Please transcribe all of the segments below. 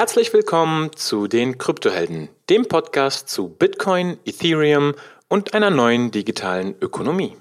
Herzlich willkommen zu den Kryptohelden, dem Podcast zu Bitcoin, Ethereum und einer neuen digitalen Ökonomie.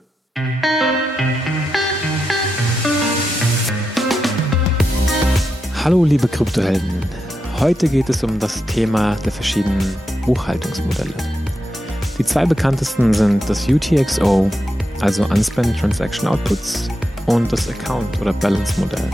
Hallo liebe Kryptohelden, heute geht es um das Thema der verschiedenen Buchhaltungsmodelle. Die zwei bekanntesten sind das UTXO, also Unspent Transaction Outputs, und das Account- oder Balance-Modell.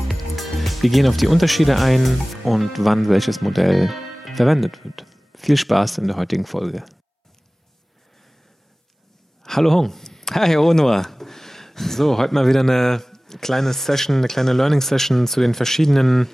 Wir gehen auf die Unterschiede ein und wann welches Modell verwendet wird. Viel Spaß in der heutigen Folge. Hallo Hong. Hi Onur. So, heute mal wieder eine kleine Session, eine kleine Learning Session zu den verschiedenen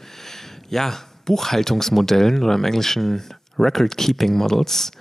ja, Buchhaltungsmodellen oder im Englischen Record Keeping Models.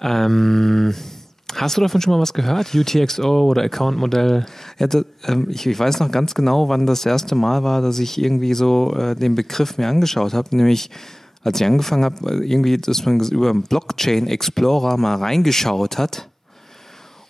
Ähm, Hast du davon schon mal was gehört? UTXO oder Account-Modell? Ja, ähm, ich, ich, weiß noch ganz genau, wann das erste Mal war, dass ich irgendwie so äh, den Begriff mir angeschaut habe. Nämlich, als ich angefangen habe, äh, irgendwie, dass man über Blockchain Explorer mal reingeschaut hat.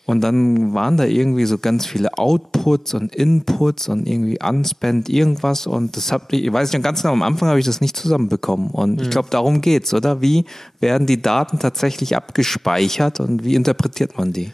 Und dann waren da irgendwie so ganz viele Outputs und Inputs und irgendwie unspent irgendwas. Und das hab ich, ich weiß nicht ganz genau, am Anfang habe ich das nicht zusammenbekommen. Und mhm. ich glaube, darum geht's, oder? Wie werden die Daten tatsächlich abgespeichert und wie interpretiert man die?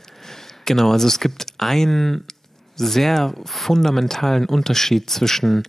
Genau, also es gibt einen sehr fundamentalen Unterschied zwischen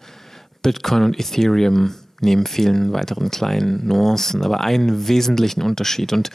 Bitcoin und Ethereum neben vielen weiteren kleinen Nuancen, aber einen wesentlichen Unterschied. Und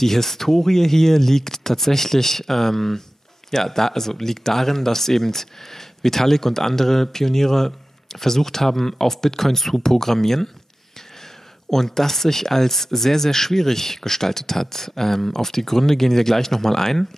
die Historie hier liegt tatsächlich, ähm, ja, da, also liegt darin, dass eben Vitalik und andere Pioniere versucht haben, auf Bitcoin zu programmieren und das sich als sehr, sehr schwierig gestaltet hat. Ähm, auf die Gründe gehen wir gleich nochmal ein.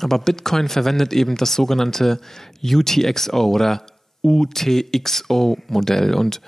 Aber Bitcoin verwendet eben das sogenannte UTXO oder UTXO-Modell und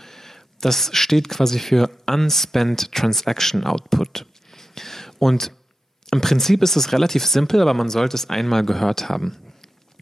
das steht quasi für Unspent Transaction Output. Und im Prinzip ist es relativ simpel, aber man sollte es einmal gehört haben.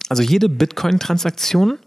Also jede Bitcoin-Transaktion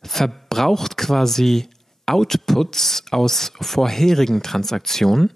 verbraucht quasi Outputs aus vorherigen Transaktionen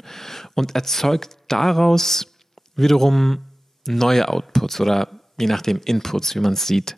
und erzeugt daraus wiederum neue Outputs oder je nachdem Inputs, wie man es sieht.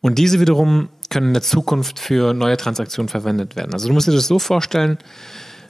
Und diese wiederum können in der Zukunft für neue Transaktionen verwendet werden. Also du musst dir das so vorstellen,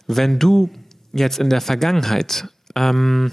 wenn du jetzt in der Vergangenheit ähm,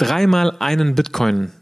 dreimal einen Bitcoin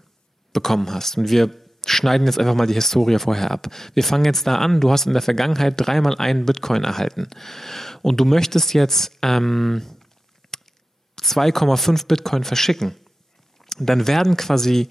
bekommen hast und wir schneiden jetzt einfach mal die Historie vorher ab. Wir fangen jetzt da an, du hast in der Vergangenheit dreimal einen Bitcoin erhalten und du möchtest jetzt ähm, 2,5 Bitcoin verschicken. Dann werden quasi,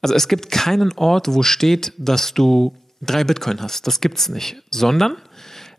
also es gibt keinen Ort, wo steht, dass du drei Bitcoin hast. Das gibt es nicht. Sondern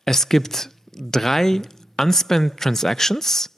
es gibt drei Unspent Transactions,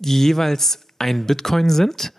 die jeweils ein Bitcoin sind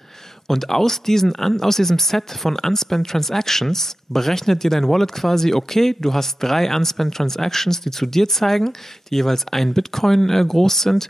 und aus, diesen, aus diesem Set von Unspent Transactions berechnet dir dein Wallet quasi, okay, du hast drei Unspent Transactions, die zu dir zeigen, die jeweils ein Bitcoin äh, groß sind.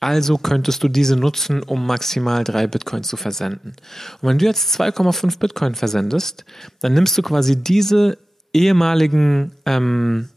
Also könntest du diese nutzen, um maximal drei Bitcoin zu versenden. Und wenn du jetzt 2,5 Bitcoin versendest, dann nimmst du quasi diese ehemaligen ähm,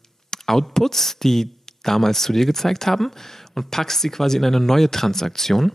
Outputs, die damals zu dir gezeigt haben, und packst sie quasi in eine neue Transaktion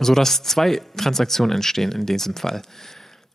sodass zwei Transaktionen entstehen in diesem Fall.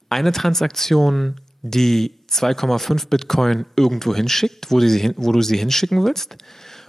Eine Transaktion, die 2,5 Bitcoin irgendwo hinschickt, wo, hin, wo, du sie hinschicken willst.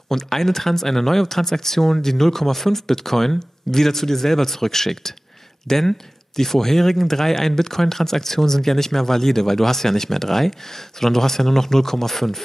Und eine, Trans, eine neue Transaktion, die 0,5 Bitcoin wieder zu dir selber zurückschickt. Denn die vorherigen drei 1 Bitcoin-Transaktionen sind ja nicht mehr valide, weil du hast ja nicht mehr drei, sondern du hast ja nur noch 0,5.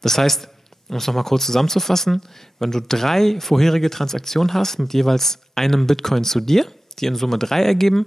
Das heißt, um es nochmal kurz zusammenzufassen, wenn du drei vorherige Transaktionen hast mit jeweils einem Bitcoin zu dir, die in Summe drei ergeben,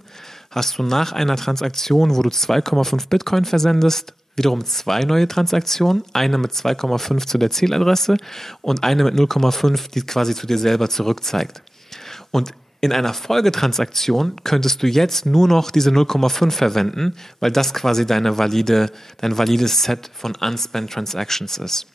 hast du nach einer Transaktion, wo du 2,5 Bitcoin versendest, wiederum zwei neue Transaktionen, eine mit 2,5 zu der Zieladresse und eine mit 0,5, die quasi zu dir selber zurückzeigt. Und in einer Folgetransaktion könntest du jetzt nur noch diese 0,5 verwenden, weil das quasi deine valide, dein valides Set von unspent Transactions ist.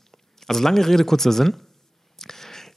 Also lange Rede, kurzer Sinn.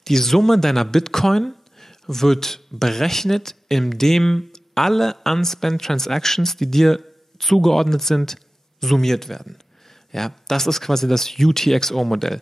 Die Summe deiner Bitcoin wird berechnet, indem alle unspent Transactions, die dir zugeordnet sind, summiert werden. Ja, das ist quasi das UTXO-Modell.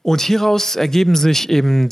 Und hieraus ergeben sich eben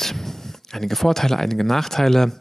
einige Vorteile, einige Nachteile.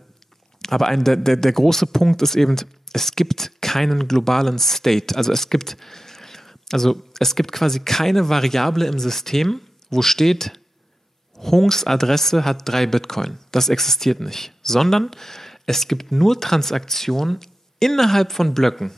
Aber ein, der, der, der große Punkt ist eben, es gibt keinen globalen State. Also es gibt also es gibt quasi keine Variable im System, wo steht Hungs Adresse hat drei Bitcoin. Das existiert nicht. Sondern es gibt nur Transaktionen innerhalb von Blöcken,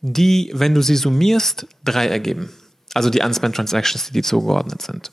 die, wenn du sie summierst, drei ergeben. Also die Unspent Transactions, die, die zugeordnet sind.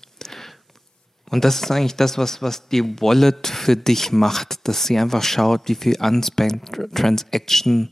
Und das ist eigentlich das, was, was die Wallet für dich macht, dass sie einfach schaut, wie viel Unspent Transaction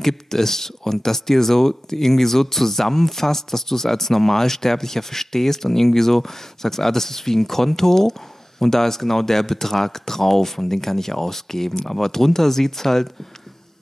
gibt es und das dir so irgendwie so zusammenfasst, dass du es als Normalsterblicher verstehst und irgendwie so sagst, ah, das ist wie ein Konto und da ist genau der Betrag drauf und den kann ich ausgeben. Aber drunter sieht es halt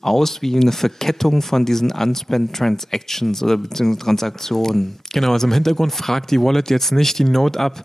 aus wie eine Verkettung von diesen Unspent Transactions oder beziehungsweise Transaktionen. Genau, also im Hintergrund fragt die Wallet jetzt nicht die Note ab,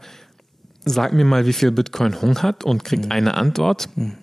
sag mir mal, wie viel Bitcoin Hung hat und kriegt mhm. eine Antwort, mhm.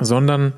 sondern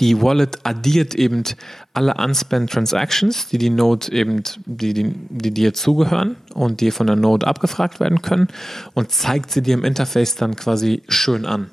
die Wallet addiert eben alle unspent Transactions, die die Node eben, die, die, die dir zugehören und die von der Node abgefragt werden können und zeigt sie dir im Interface dann quasi schön an.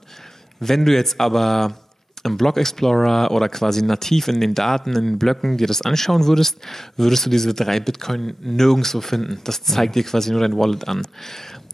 Wenn du jetzt aber im Block Explorer oder quasi nativ in den Daten, in den Blöcken dir das anschauen würdest, würdest du diese drei Bitcoin nirgendwo finden. Das zeigt dir quasi nur dein Wallet an.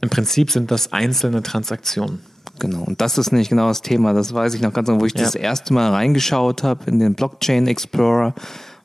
Im Prinzip sind das einzelne Transaktionen. Genau, und das ist nicht genau das Thema. Das weiß ich noch ganz genau, wo ich ja. das erste Mal reingeschaut habe in den Blockchain Explorer,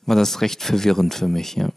war das recht verwirrend für mich, ja.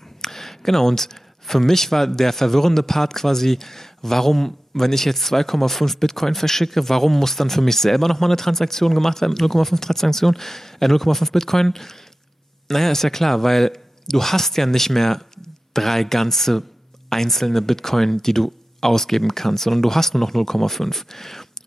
Genau, und für mich war der verwirrende Part quasi, warum, wenn ich jetzt 2,5 Bitcoin verschicke, warum muss dann für mich selber nochmal eine Transaktion gemacht werden mit 0,5 Transaktion, äh 0,5 Bitcoin? Naja, ist ja klar, weil du hast ja nicht mehr drei ganze einzelne Bitcoin, die du ausgeben kannst, sondern du hast nur noch 0,5.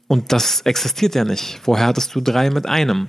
Und das existiert ja nicht. Vorher hattest du drei mit einem.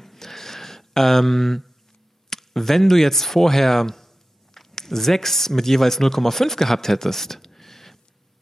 Ähm, wenn du jetzt vorher sechs mit jeweils 0,5 gehabt hättest,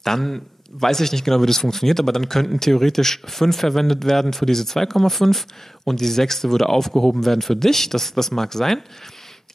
dann weiß ich nicht genau, wie das funktioniert, aber dann könnten theoretisch fünf verwendet werden für diese 2,5 und die sechste würde aufgehoben werden für dich. Das, das mag sein.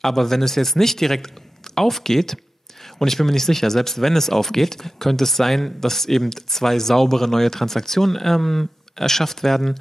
Aber wenn es jetzt nicht direkt aufgeht, und ich bin mir nicht sicher, selbst wenn es aufgeht, könnte es sein, dass eben zwei saubere neue Transaktionen ähm, erschafft werden,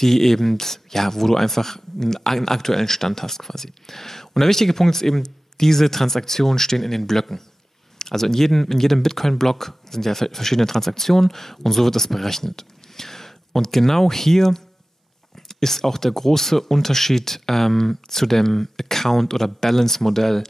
die eben, ja, wo du einfach einen aktuellen Stand hast quasi. Und der wichtige Punkt ist eben, diese Transaktionen stehen in den Blöcken. Also in jedem, in jedem Bitcoin-Block sind ja verschiedene Transaktionen und so wird das berechnet. Und genau hier ist auch der große Unterschied ähm, zu dem Account- oder Balance-Modell,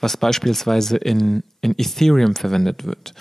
was beispielsweise in, in Ethereum verwendet wird.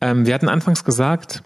Ähm, wir hatten anfangs gesagt,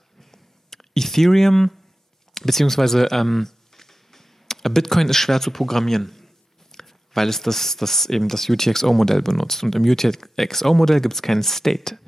Ethereum beziehungsweise ähm, Bitcoin ist schwer zu programmieren, weil es das, das eben das UTXO-Modell benutzt. Und im UTXO-Modell gibt es keinen State.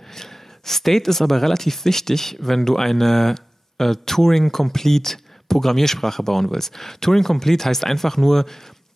State ist aber relativ wichtig, wenn du eine äh, Turing-Complete Programmiersprache bauen willst. Turing-Complete heißt einfach nur,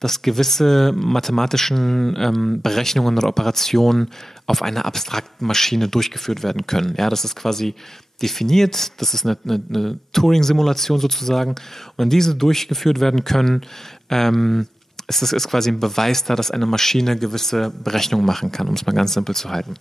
dass gewisse mathematischen ähm, Berechnungen oder Operationen auf einer abstrakten Maschine durchgeführt werden können. Ja, das ist quasi definiert, das ist eine, eine, eine Turing-Simulation sozusagen. Und wenn diese durchgeführt werden können, ähm, ist es ist quasi ein Beweis da, dass eine Maschine gewisse Berechnungen machen kann, um es mal ganz simpel zu halten.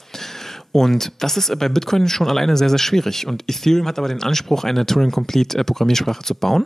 Und das ist bei Bitcoin schon alleine sehr, sehr schwierig. Und Ethereum hat aber den Anspruch, eine Turing-Complete äh, zu bauen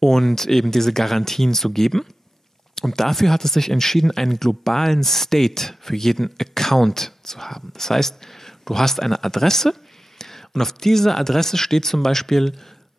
und eben diese Garantien zu geben. Und dafür hat es sich entschieden, einen globalen State für jeden Account zu haben. Das heißt, du hast eine Adresse und auf dieser Adresse steht zum Beispiel,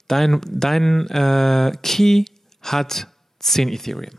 dein, dein äh, Key hat 10 Ethereum.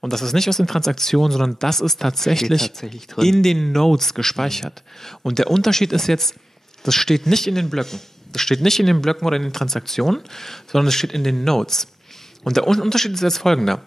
Und das ist nicht aus den Transaktionen, sondern das ist tatsächlich, tatsächlich in den Nodes gespeichert. Und der Unterschied ist jetzt, das steht nicht in den Blöcken. Das steht nicht in den Blöcken oder in den Transaktionen, sondern es steht in den Nodes. Und der Unterschied ist jetzt folgender.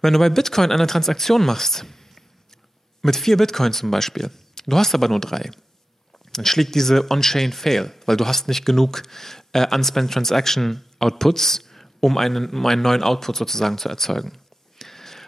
Wenn du bei Bitcoin eine Transaktion machst, mit vier Bitcoin zum Beispiel, du hast aber nur drei, dann schlägt diese On-Chain Fail, weil du hast nicht genug äh, Unspent Transaction Outputs, um einen, um einen neuen Output sozusagen zu erzeugen.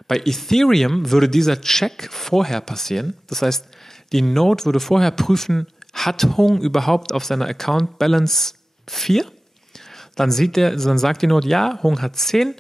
Bei Ethereum würde dieser Check vorher passieren. Das heißt, die Node würde vorher prüfen, hat Hung überhaupt auf seiner Account Balance 4? Dann sieht der, dann sagt die Node, ja, Hung hat 10,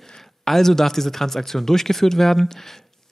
also darf diese Transaktion durchgeführt werden.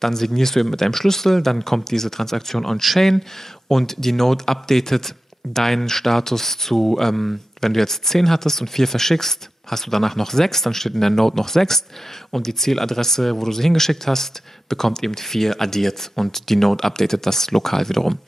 Dann signierst du eben mit deinem Schlüssel, dann kommt diese Transaktion on-chain und die Node updatet deinen Status zu, ähm, wenn du jetzt 10 hattest und 4 verschickst, hast du danach noch 6, dann steht in der Node noch 6 und die Zieladresse, wo du sie hingeschickt hast, bekommt eben 4 addiert und die Node updatet das lokal wiederum.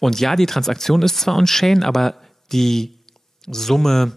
Und ja, die Transaktion ist zwar on-chain, aber die Summe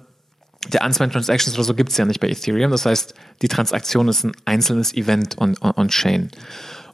der Unspent Transactions oder so gibt es ja nicht bei Ethereum. Das heißt, die Transaktion ist ein einzelnes Event on, on, on.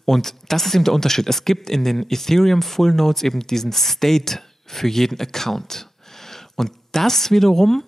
Und das ist eben der Unterschied. Es gibt in den Ethereum Full Nodes eben diesen State für jeden Account. Und das wiederum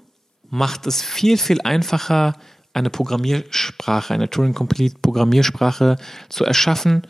macht es viel, viel einfacher, eine Programmiersprache, eine Turing-Complete Programmiersprache zu erschaffen.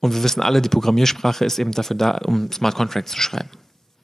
Und wir wissen alle, die Programmiersprache ist eben dafür da, um Smart Contracts zu schreiben.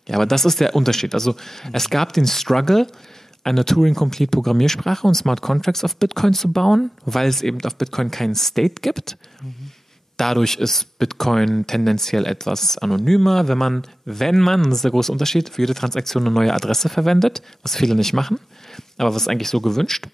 Ja, aber das ist der Unterschied. Also es gab den Struggle, eine Turing-Complete Programmiersprache und Smart Contracts auf Bitcoin zu bauen, weil es eben auf Bitcoin keinen State gibt. Dadurch ist Bitcoin tendenziell etwas anonymer, wenn man, wenn man, das ist der große Unterschied, für jede Transaktion eine neue Adresse verwendet, was viele nicht machen, aber was eigentlich so gewünscht.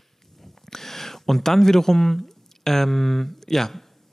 Und dann wiederum, ähm, ja,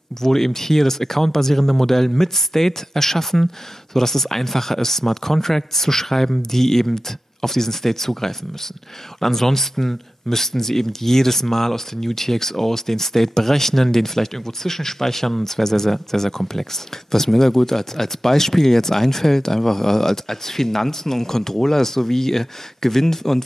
wurde eben hier das Account-basierende Modell mit State erschaffen, sodass es einfacher ist, Smart Contracts zu schreiben, die eben auf diesen State zugreifen müssen. Und ansonsten müssten sie eben jedes Mal aus den UTXOs den State berechnen, den vielleicht irgendwo zwischenspeichern. Es wäre sehr, sehr, sehr, sehr komplex. Was mir da gut als, als Beispiel jetzt einfällt, einfach äh, als, als Finanzen und Controller, ist so wie äh, Gewinn- und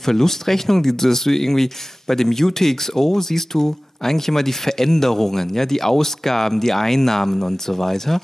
Verlustrechnung, die, dass irgendwie bei dem UTXO siehst du eigentlich immer die Veränderungen, ja, die Ausgaben, die Einnahmen und so weiter.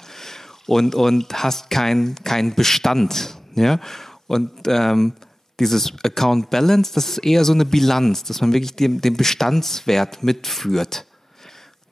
Und, und hast keinen kein Bestand, ja, und ähm, dieses Account Balance, das ist eher so eine Bilanz, dass man wirklich den, den Bestandswert mitführt.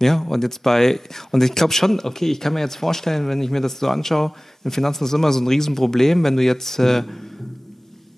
Ja, und jetzt bei, und ich glaube schon, okay, ich kann mir jetzt vorstellen, wenn ich mir das so anschaue, in Finanzen ist immer so ein Riesenproblem, wenn du jetzt äh,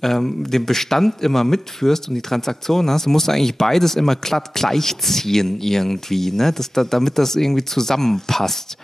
ähm, den Bestand immer mitführst und die Transaktionen hast, musst du eigentlich beides immer glatt gleichziehen irgendwie, ne? das, da, damit das irgendwie zusammenpasst.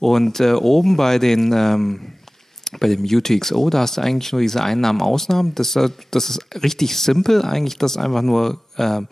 Und äh, oben bei den ähm, bei dem UTXO, da hast du eigentlich nur diese Einnahmen-Ausnahmen. Das, das ist richtig simpel, eigentlich das einfach nur, äh,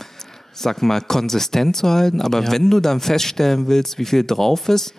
sag mal, konsistent zu halten. Aber ja. wenn du dann feststellen willst, wie viel drauf ist,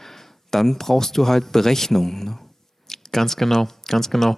dann brauchst du halt Berechnungen. Ne? Ganz genau, ganz genau.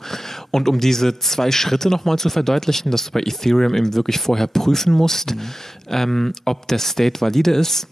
Und um diese zwei Schritte nochmal zu verdeutlichen, dass du bei Ethereum eben wirklich vorher prüfen musst, mhm. ähm, ob der State valide ist.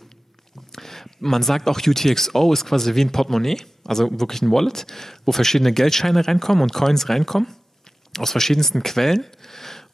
Man sagt auch UTXO ist quasi wie ein Portemonnaie also wirklich ein Wallet, wo verschiedene Geldscheine reinkommen und Coins reinkommen aus verschiedensten Quellen.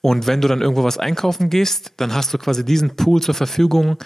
Und wenn du dann irgendwo was einkaufen gehst, dann hast du quasi diesen Pool zur Verfügung,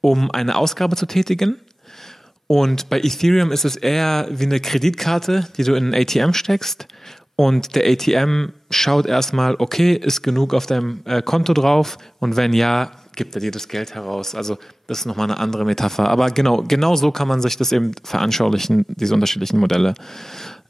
um eine Ausgabe zu tätigen. Und bei Ethereum ist es eher wie eine Kreditkarte, die du in ein ATM steckst. Und der ATM schaut erstmal, okay, ist genug auf deinem äh, Konto drauf? Und wenn ja, gibt er dir das Geld heraus. Also das ist nochmal eine andere Metapher. Aber genau, genau so kann man sich das eben veranschaulichen, diese unterschiedlichen Modelle.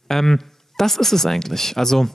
Ähm, das ist es eigentlich. Also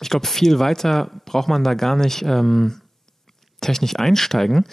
ich glaube, viel weiter braucht man da gar nicht ähm, technisch einsteigen.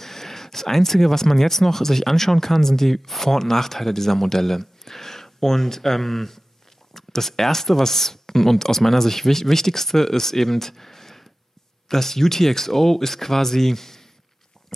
Das Einzige, was man jetzt noch sich anschauen kann, sind die Vor- und Nachteile dieser Modelle. Und ähm, das Erste, was und aus meiner Sicht wichtigste, ist eben, das UTXO ist quasi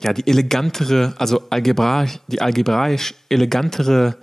ja, die elegantere, also algebraisch, die algebraisch elegantere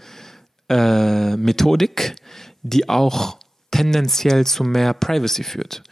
äh, Methodik, die auch tendenziell zu mehr Privacy führt.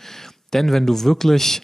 Denn wenn du wirklich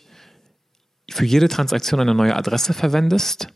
für jede Transaktion eine neue Adresse verwendest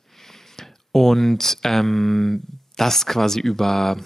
und ähm, das quasi über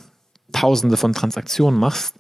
Tausende von Transaktionen machst,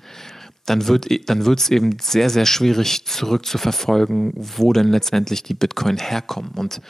dann wird dann wird es eben sehr sehr schwierig zurückzuverfolgen, wo denn letztendlich die Bitcoin herkommen und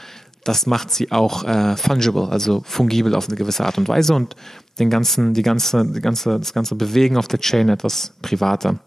das macht sie auch äh, fungible, also fungibel auf eine gewisse Art und Weise und den ganzen, die ganze, die ganze, das ganze Bewegen auf der Chain etwas privater.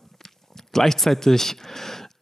Gleichzeitig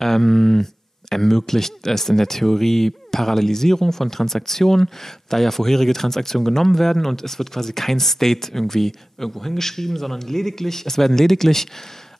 ähm, ermöglicht es in der Theorie Parallelisierung von Transaktionen, da ja vorherige Transaktionen genommen werden und es wird quasi kein State irgendwie irgendwo hingeschrieben, sondern lediglich, es werden lediglich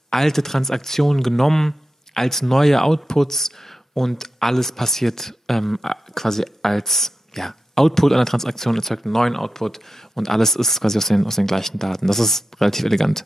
alte Transaktionen genommen als neue Outputs und alles passiert ähm, quasi als ja, Output einer Transaktion erzeugt einen neuen Output und alles ist quasi aus den, aus den gleichen Daten. Das ist relativ elegant.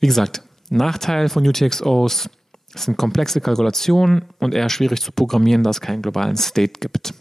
Wie gesagt, Nachteil von UTXOs sind komplexe Kalkulationen und eher schwierig zu programmieren, da es keinen globalen State gibt.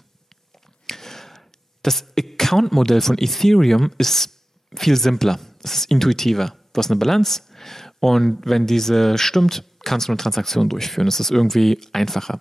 Das Account-Modell von Ethereum ist viel simpler. Es ist intuitiver. Du hast eine Balance und wenn diese stimmt, kannst du eine Transaktion durchführen. Das ist irgendwie einfacher.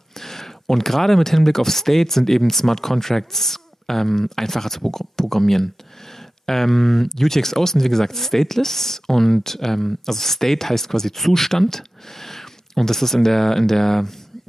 Und gerade mit Hinblick auf State sind eben Smart Contracts ähm, einfacher zu programmieren. Ähm, UTXOs sind wie gesagt stateless und ähm, also State heißt quasi Zustand und das ist in der in der,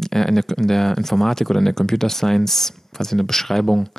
äh, in der in der Informatik oder in der Computer Science quasi eine Beschreibung,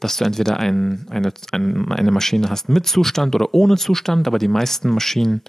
dass du entweder ein, eine, ein, eine Maschine hast mit Zustand oder ohne Zustand, aber die meisten Maschinen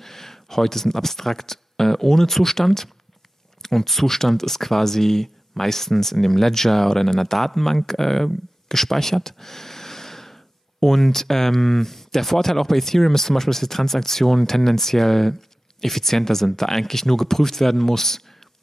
heute sind abstrakt äh, ohne Zustand. Und Zustand ist quasi meistens in dem Ledger oder in einer Datenbank äh, gespeichert. Und ähm, der Vorteil auch bei Ethereum ist zum Beispiel, dass die Transaktionen tendenziell effizienter sind, da eigentlich nur geprüft werden muss,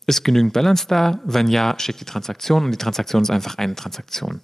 ist genügend Balance da? Wenn ja, schickt die Transaktion und die Transaktion ist einfach eine Transaktion.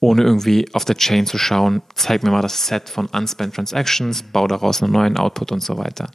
Ohne irgendwie auf der Chain zu schauen, zeig mir mal das Set von unspent Transactions, bau daraus einen neuen Output und so weiter.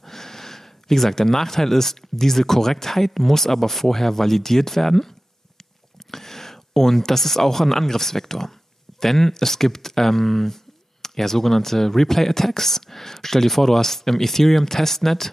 Wie gesagt, der Nachteil ist, diese Korrektheit muss aber vorher validiert werden. Und das ist auch ein Angriffsvektor. Denn es gibt ähm, ja, sogenannte Replay-Attacks. Stell dir vor, du hast im Ethereum Testnet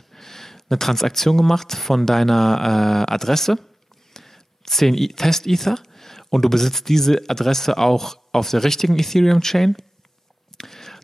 eine Transaktion gemacht von deiner äh, Adresse, 10 Test-Ether, und du besitzt diese Adresse auch auf der richtigen Ethereum-Chain,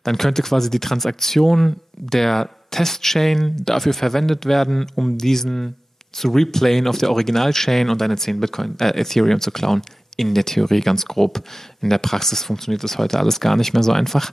dann könnte quasi die Transaktion der Test-Chain dafür verwendet werden, um diesen zu replayen auf der Original-Chain und deine 10 Bitcoin, äh, Ethereum zu klauen. In der Theorie ganz grob. In der Praxis funktioniert das heute alles gar nicht mehr so einfach.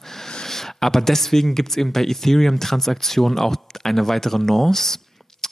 Aber deswegen gibt es eben bei Ethereum-Transaktionen auch eine weitere Nuance.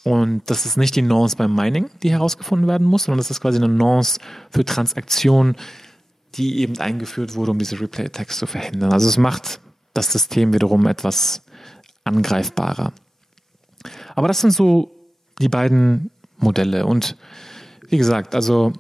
Und das ist nicht die Nuance beim Mining, die herausgefunden werden muss, sondern das ist quasi eine Nuance für Transaktionen, die eben eingeführt wurde, um diese Replay-Attacks zu verhindern. Also es macht das System wiederum etwas angreifbarer. Aber das sind so die beiden Modelle. Und wie gesagt, also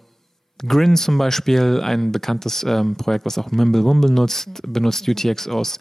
Grin zum Beispiel, ein bekanntes ähm, Projekt, was auch Mimblewimble nutzt, benutzt UTXOs.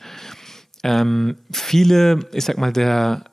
Ähm, viele, ich sag mal, der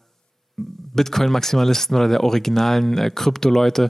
Bitcoin-Maximalisten oder der originalen äh, Krypto-Leute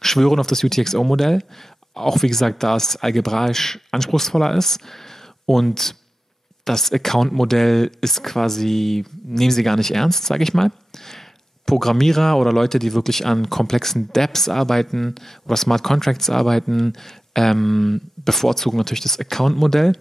schwören auf das UTXO-Modell. Auch wie gesagt, da es algebraisch anspruchsvoller ist. Und das Account-Modell ist quasi, nehmen sie gar nicht ernst, sage ich mal. Programmierer oder Leute, die wirklich an komplexen Dapps arbeiten oder Smart Contracts arbeiten, ähm, bevorzugen natürlich das Account-Modell.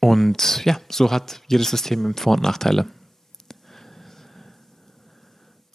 Und ja, so hat jedes System Vor- und Nachteile.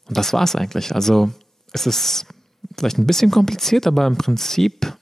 Und das war es eigentlich. Also es ist vielleicht ein bisschen kompliziert, aber im Prinzip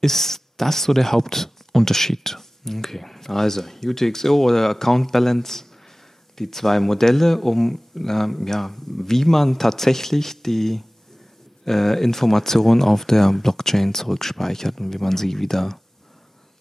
ist das so der Hauptunterschied. Okay, also UTXO oder Account Balance, die zwei Modelle, um ähm, ja, wie man tatsächlich die äh, Informationen auf der Blockchain zurückspeichert und wie man sie wieder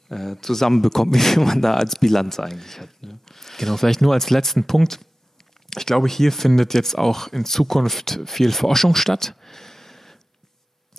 äh, zusammenbekommt, wie viel man da als Bilanz eigentlich hat. Ne? Genau, vielleicht nur als letzten Punkt ich glaube, hier findet jetzt auch in Zukunft viel Forschung statt.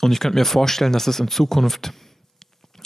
Und ich könnte mir vorstellen, dass es in Zukunft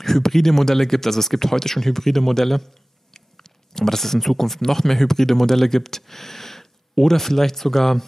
hybride Modelle gibt. Also es gibt heute schon hybride Modelle, aber dass es in Zukunft noch mehr hybride Modelle gibt. Oder vielleicht sogar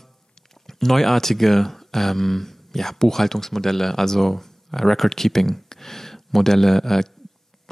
neuartige ähm, ja, Buchhaltungsmodelle, also Record-Keeping-Modelle äh,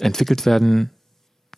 entwickelt werden,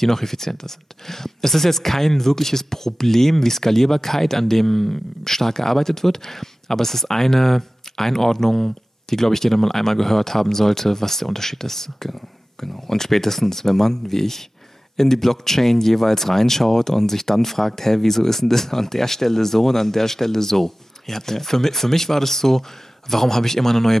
die noch effizienter sind. Es ist jetzt kein wirkliches Problem wie Skalierbarkeit, an dem stark gearbeitet wird, aber es ist eine Einordnung, die, glaube ich, jeder mal einmal gehört haben sollte, was der Unterschied ist. Genau, genau. Und spätestens, wenn man, wie ich, in die Blockchain jeweils reinschaut und sich dann fragt, hä, wieso ist denn das an der Stelle so und an der Stelle so? Ja, ja. Für, mich, für mich war das so, warum habe ich immer eine neue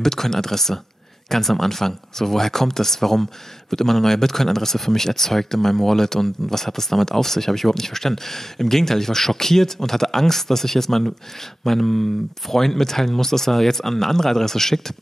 Bitcoin-Adresse? ganz am Anfang. So, woher kommt das? Warum wird immer eine neue Bitcoin-Adresse für mich erzeugt in meinem Wallet und was hat das damit auf sich? Habe ich überhaupt nicht verstanden. Im Gegenteil, ich war schockiert und hatte Angst, dass ich jetzt mein, meinem Freund mitteilen muss, dass er jetzt an eine andere Adresse schickt.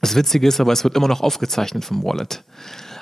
Das Witzige ist aber, es wird immer noch aufgezeichnet vom Wallet.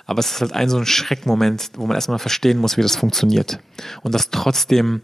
Aber es ist halt ein so ein Schreckmoment, wo man erstmal verstehen muss, wie das funktioniert. Und dass trotzdem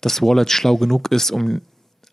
das Wallet schlau genug ist, um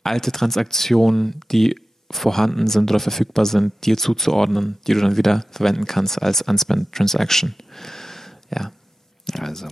alte Transaktionen, die vorhanden sind oder verfügbar sind, dir zuzuordnen, die du dann wieder verwenden kannst als Unspent Transaction. Ja. Also.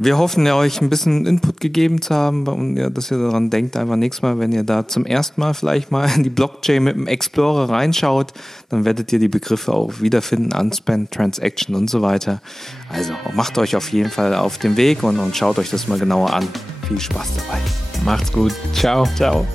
Wir hoffen ja euch ein bisschen Input gegeben zu haben und ja, dass ihr daran denkt, einfach nächstes Mal, wenn ihr da zum ersten Mal vielleicht mal in die Blockchain mit dem Explorer reinschaut, dann werdet ihr die Begriffe auch wiederfinden, Unspent, Transaction und so weiter. Also macht euch auf jeden Fall auf den Weg und, und schaut euch das mal genauer an. Viel Spaß dabei. Macht's gut. Ciao. Ciao.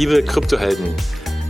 liebe Kryptohelden.